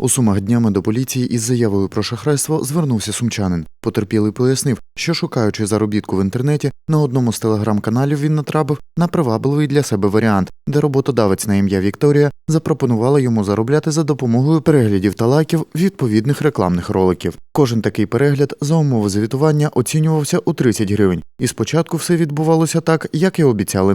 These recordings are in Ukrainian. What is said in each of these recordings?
У сумах днями до поліції із заявою про шахрайство звернувся сумчанин. Потерпілий пояснив, що шукаючи заробітку в інтернеті, на одному з телеграм-каналів він натрапив на привабливий для себе варіант, де роботодавець на ім'я Вікторія запропонувала йому заробляти за допомогою переглядів та лайків відповідних рекламних роликів. Кожен такий перегляд за умови звітування оцінювався у 30 гривень. І спочатку все відбувалося так, як і обіцяли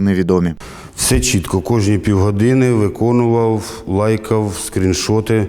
невідомі. Все чітко, кожні півгодини виконував, лайкав, скріншоти.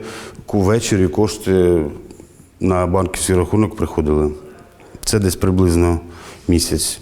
Ввечері кошти на банківський рахунок приходили. Це десь приблизно місяць.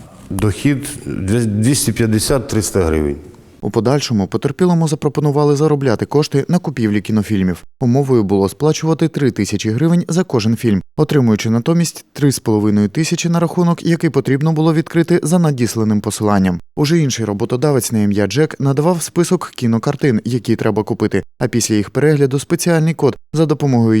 Дохід 250-300 гривень. У подальшому потерпілому запропонували заробляти кошти на купівлі кінофільмів. Умовою було сплачувати 3 тисячі гривень за кожен фільм, отримуючи натомість 3,5 тисячі на рахунок, який потрібно було відкрити за надісланим посиланням. Уже інший роботодавець на ім'я Джек надавав список кінокартин, які треба купити, а після їх перегляду спеціальний код, за допомогою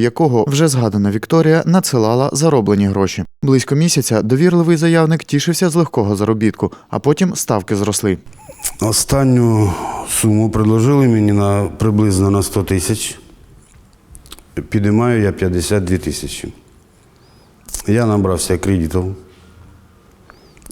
якого вже згадана Вікторія надсилала зароблені гроші. Близько місяця довірливий заявник тішився з легкого заробітку, а потім ставки зросли. Останню суму предложили мені на приблизно на 100 тисяч. Підіймаю я 52 тисячі. Я набрався кредитів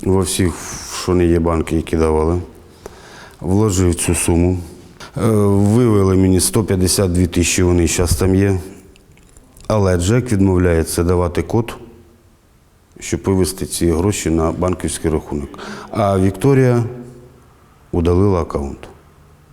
во всіх, що не є банки, які давали. Вложив цю суму. Е, Вивели мені 152 тисячі, вони зараз там є. Але Джек відмовляється давати код, щоб вивести ці гроші на банківський рахунок. А Вікторія удалила аккаунт.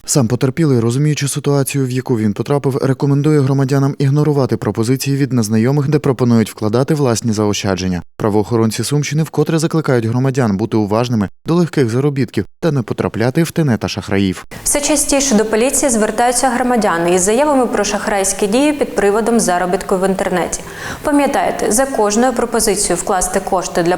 Сам потерпілий, розуміючи ситуацію, в яку він потрапив, рекомендує громадянам ігнорувати пропозиції від незнайомих, де пропонують вкладати власні заощадження. Правоохоронці Сумщини вкотре закликають громадян бути уважними до легких заробітків та не потрапляти в тенета шахраїв. Все частіше до поліції звертаються громадяни із заявами про шахрайські дії під приводом заробітку в інтернеті. Пам'ятайте, за кожною пропозицією вкласти кошти для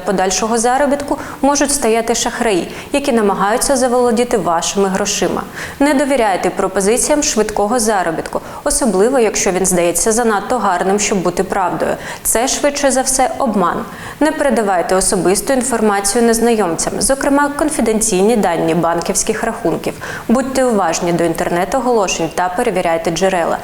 подальшого заробітку можуть стояти шахраї, які намагаються заволодіти вашими грошима. Не довіряйте пропозиціям швидкого заробітку, особливо якщо він здається занадто гарним, щоб бути правдою. Це швидше за все обман. Не передавайте особисту інформацію незнайомцям, зокрема конфіденційні дані банківських рахунків. Будьте уважні до інтернет-оголошень та перевіряйте джерела.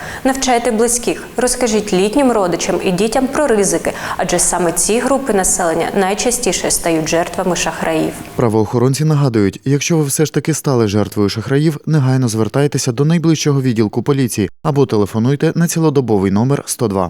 Навчайте близьких, розкажіть літнім родичам і дітям про ризики, адже саме ці групи населення найчастіше стають жертвами шахраїв. Правоохоронці нагадують, якщо ви все ж таки стали жертвою шахраїв, негайно звертайтеся до найближчого відділку поліції або телефонуйте на цілодобовий номер 102.